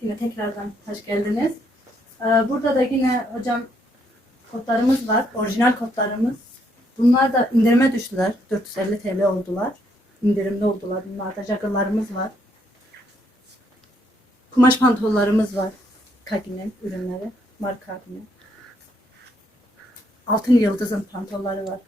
Yine tekrardan hoş geldiniz. Ee, Burada da yine hocam kodlarımız var. Orijinal kodlarımız. Bunlar da indirime düştüler. 450 TL oldular. İndirimli oldular. Bunlarda jaggerlarımız var. Kumaş pantollarımız var. Kagi'nin ürünleri. Marka Kagi'nin. Altın Yıldız'ın pantolları var.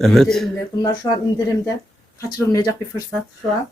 Evet. İndirimde. Bunlar şu an indirimde. Kaçırılmayacak bir fırsat şu an.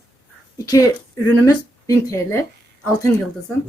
İki ürünümüz 1000 TL. Altın Yıldız'ın.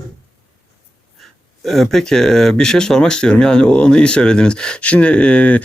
Ee, Peki e, bir şey sormak istiyorum. Yani onu iyi söylediniz. Şimdi e,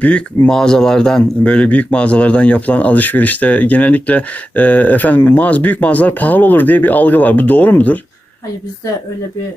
büyük mağazalardan böyle büyük mağazalardan yapılan alışverişte genellikle e, efendim mağaz büyük mağazalar pahalı olur diye bir algı var. Bu doğru mudur? Hayır bizde öyle bir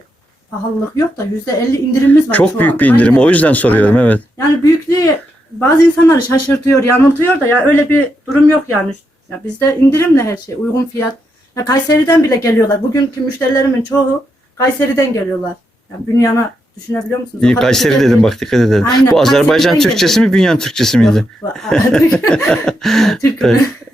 pahalılık yok da %50 indirimimiz var Çok büyük an. bir indirim. Aynen. O yüzden soruyorum. Evet. Yani büyüklüğü bazı insanları şaşırtıyor, yanıltıyor da ya öyle bir durum yok yani. Ya bizde indirimle her şey, uygun fiyat. Ya Kayseri'den bile geliyorlar. Bugünkü müşterilerimin çoğu Kayseri'den geliyorlar. Ya Bünyan'a düşünebiliyor musunuz? İyi Kayseri güzel dedim bak dikkat edelim. Aynen, Bu Azerbaycan Kayseri'den Türkçesi mi Bünyan Türkçesi miydi? Türk.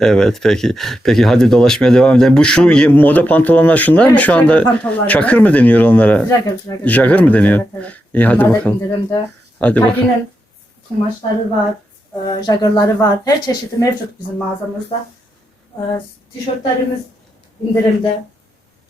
Evet peki. Peki hadi dolaşmaya devam edelim. Bu şu ye- moda pantolonlar şunlar mı Evet, şu jagger anda? Çakır mı deniyor onlara? Jagger, jagger. Jagger mı deniyor? Evet, evet. İyi hadi Bunlar bakalım. indirimde. Hadi bakalım. Kagi'nin kumaşları var, e, jaggerları var. Her çeşidi mevcut bizim mağazamızda. E, tişörtlerimiz indirimde.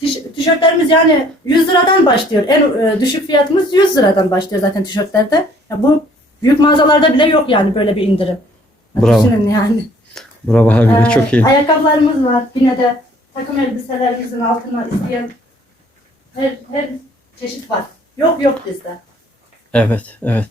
Tiş- tişörtlerimiz yani 100 liradan başlıyor. En e, düşük fiyatımız 100 liradan başlıyor zaten tişörtlerde. Ya bu büyük mağazalarda bile yok yani böyle bir indirim. Bravo. Düşünün yani. Bravo Habibi Ee, çok iyi. Ayakkabılarımız var. Yine de takım elbiselerimizin altına isteyen her, her çeşit var. Yok yok bizde. Evet, evet.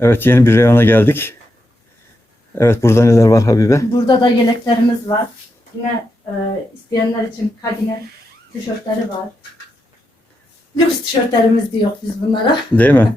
Evet, yeni bir reyona geldik. Evet, burada neler var Habibe? Burada da yeleklerimiz var. Yine e, isteyenler için kagine tişörtleri var. Lüks tişörtlerimiz diyor biz bunlara. Değil mi?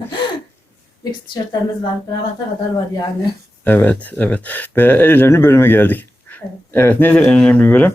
Lüks tişörtlerimiz var. Kravata kadar var yani. Evet, evet. Ve en önemli bölüme geldik. Evet. Evet, nedir en önemli bölüm?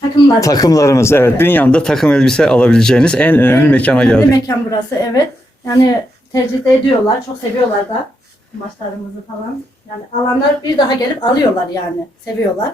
Takımlar. Takımlarımız. Evet, Evet. Dünyan'da takım elbise alabileceğiniz en önemli En mekana önemli geldik. mekan burası evet. Yani tercih ediyorlar. Çok seviyorlar da kumaşlarımızı falan. Yani alanlar bir daha gelip alıyorlar yani. Seviyorlar.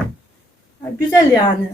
Güzel yani.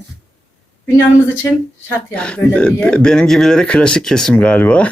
Dünyanımız için şart yani böyle bir yer. Benim gibileri klasik kesim galiba.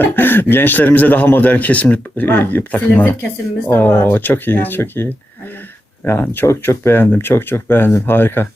Gençlerimize daha modern kesimli Var. e, takımlar. Slim fit kesimimiz de var. Oo, çok iyi, Yani. çok iyi. Aynen. Yani çok çok beğendim. Çok çok beğendim. Harika.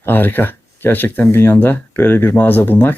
Harika. Gerçekten dünyada böyle bir mağaza bulmak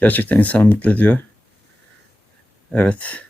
gerçekten insanı mutlu ediyor. Evet.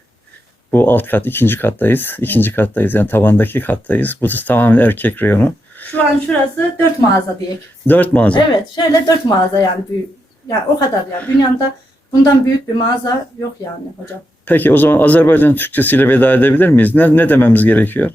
Bu alt kat, ikinci kattayız. İkinci kattayız. Yani tavandaki kattayız. Bu tamamen erkek reyonu. Şu an şurası dört mağaza diye. Dört mağaza. Evet şöyle dört mağaza yani büyük. Yani o kadar yani. Dünyada bundan büyük bir mağaza yok yani hocam. Peki o zaman Azerbaycan Türkçesiyle veda edebilir miyiz? Ne, ne dememiz gerekiyor?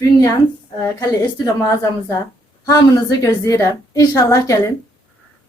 Bünyan e, Kale Estilo mağazamıza hamınızı gözləyirəm. İnşallah gelin.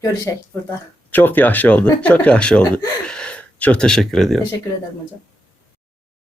Görüşək burada. Çok yaxşı oldu. Çok yaxşı oldu. Çok teşekkür ediyorum. Teşekkür ederim hocam.